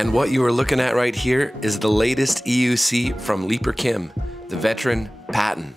And what you are looking at right here is the latest EUC from Leaper Kim, the veteran Patton.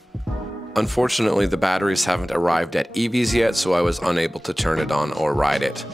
Unfortunately, the batteries haven't arrived at Eevees yet, so I was unable to turn it on or ride it.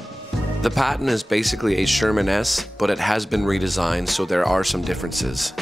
The Patton is basically a Sherman S, but it has been redesigned, so there are some differences.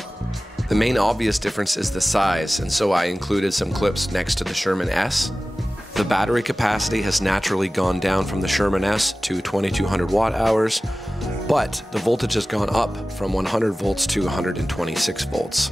The main obvious difference is the size, and so I included some clips next to the Sherman S. The battery capacity has naturally gone down from the Sherman S to 2200 watt hours, but the voltage has gone up from 100 volts to 126 volts.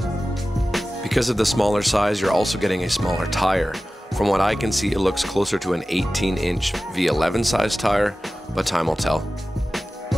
Because of the smaller size, you're also getting a smaller tire. From what I can see, it looks closer to an 18 inch V11 size tire, but time will tell.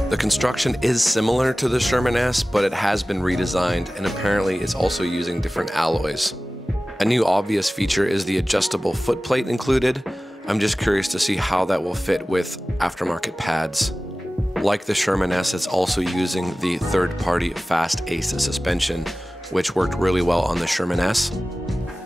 The construction is similar to the Sherman S, but it has been redesigned and apparently it's also using different alloys. A new obvious feature is the adjustable footplate included. I'm just curious to see how that will fit with aftermarket pads. Like the Sherman S, it's also using the third-party Fast Ace suspension, which worked really well on the Sherman S.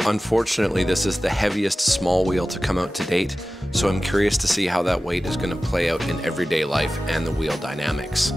Unfortunately, this is the heaviest small wheel to come out to date, so I'm curious to see how that weight is going to play out in everyday life and the wheel dynamics.